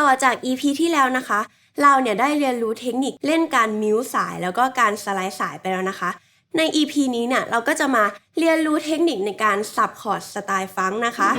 ต่อจาก EP ที่แล้วนะคะ เราเนี่ยได้เรียนรู้เทคนิคเล่นการมิวสายแล้วก็การสไลด์สายไปแล้วนะคะ ใน EP นี้เนี่ยเราก็จะมาเรียนรู้เทคนิคในการสับคอร์ดสไตล์ฟังนะคะ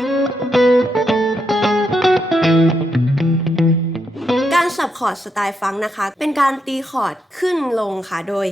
การสับคอร์ดสไตล์ฟังนะคะ เป็นการตีคอร์ดขึ้นลงค่ะโดย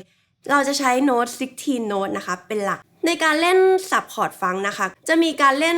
เราจะใช้โน้ต16โน้ตนะคะเป็นหลัก ในการเล่นสับคอร์ดฟังนะคะ จะมีการเล่น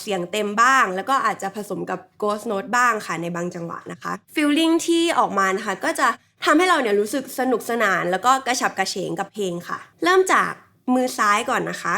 เสียงเต็มบ้าง แล้วก็อาจจะผสมกับ ghost note บ้างค่ะในบางจังหวะนะคะ feeling ที่ออกมานะคะก็จะทำให้เราเนี่ยรู้สึกสนุกสนาน แล้วก็กระฉับกระเฉงกับเพลงค่ะ เริ่มจากมือซ้ายก่อนนะคะ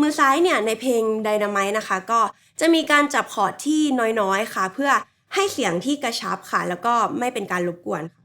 มือซ้ายเนี่ยในเพลง Dynamite นะคะ ก็จะมีการจับคอร์ดที่น้อยๆค่ะ เพื่อให้เสียงที่กระชับค่ะ แล้วก็ไม่เป็นการรบกวนค่ะ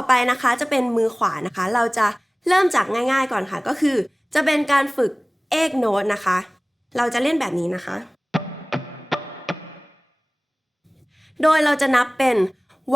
อไปนะคะจะเป็นมือขวานะคะ เราจะเริ่มจากง่าย ๆก่อนค่ะ ก็คือ จะเป็นการฝึกเอกโน้ตนะคะ เราจะเล่นแบบนี้นะคะ โดยเราจะนับเป็น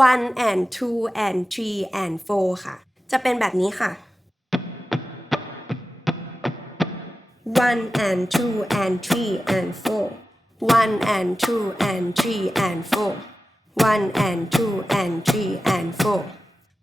one and two and three and four ค่ะ จะเป็นแบบนี้ค่ะ one and two and three and four one and two and three and four one and two and three and four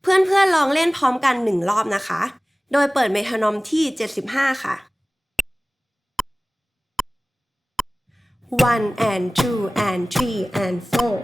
เพื่อนๆลองเล่นพร้อมกันหนึ่งรอบนะคะ โดยเปิดเมทานอมที่ 75 ค่ะ one and two and three and four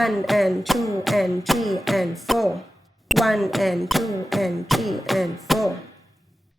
one and two and three and four one and two and three and four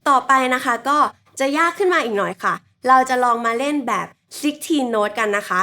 ต่อไปนะคะก็จะยากขึ้นมาอีกหน่อยค่ะ เราจะลองมาเล่นแบบ16โน้ตกันนะคะ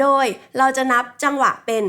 โดยเราจะนับจังหวะเป็น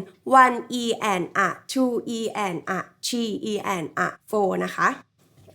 one e and a 2 e and a 3 e and a 4นะคะ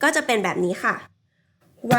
ก็จะเป็นแบบนี้ค่ะ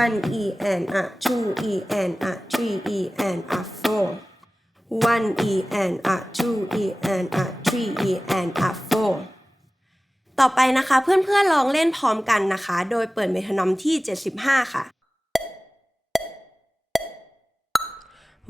one e and a 2 e and a 3 e and a 4 one e and a 2 e and a 3 e and a 4ต่อไปนะคะเพื่อนๆลองเล่นพร้อมกันนะคะ โดยเปิดเมทานอมที่ 75 ค่ะ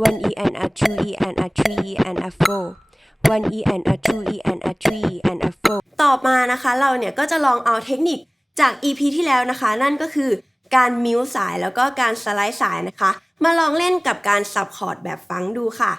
one e and a two e and a three and a four one e and a two e and a three and a four ต่อมานะคะเราเนี่ยก็จะลองเอาเทคนิคจาก EP ที่แล้วนะคะ นั่นก็คือการมิวสายแล้วก็การสไลด์สายนะคะ มาลองเล่นกับการสับคอร์ดแบบฟังดูค่ะ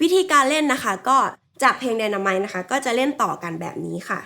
วิธีการเล่นนะคะก็จากเพลง Dynamite นะคะ ก็จะเล่นต่อกันแบบนี้ค่ะ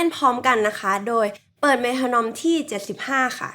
ล่นพร้อมกันนะคะ โดยเปิดเมทานอมที่ 75 ค่ะ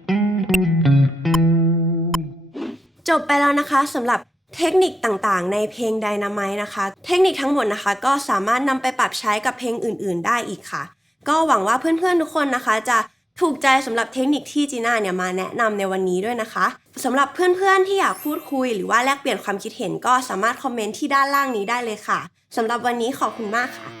จบไปแล้วนะคะสำหรับเทคนิคต่างๆ ในเพลง Dynamite นะคะ เทคนิคทั้งหมดนะคะ ก็สามารถนำไปปรับใช้กับเพลงอื่น ๆ ได้อีกค่ะ ก็หวังว่าเพื่อนๆทุกคนนะคะ จะถูกใจสำหรับเทคนิคที่จีน่าเนี่ยมาแนะนำในวันนี้ด้วยนะคะสำหรับเพื่อนๆที่อยากพูดคุย หรือว่าแลกเปลี่ยนความคิดเห็นก็สามารถคอมเมนต์ที่ด้านล่างนี้ได้เลยค่ะสำหรับวันนี้ขอบคุณมากค่ะ